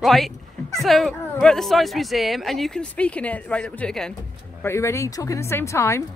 Right. So we're at the Science oh, Museum and you can speak in it. Right, we'll do it again. Right, you ready? Talk at the same time.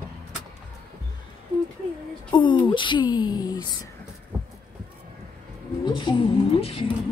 Ooh, cheese. Ooh, cheese.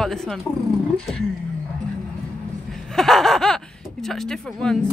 What this one? you touch different ones.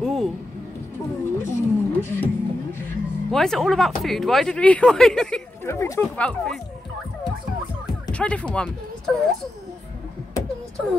Ooh. Why is it all about food? Why did we, why did we talk about food? Try a different one.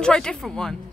Try a different one.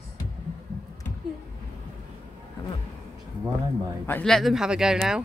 Right, let them have a go now.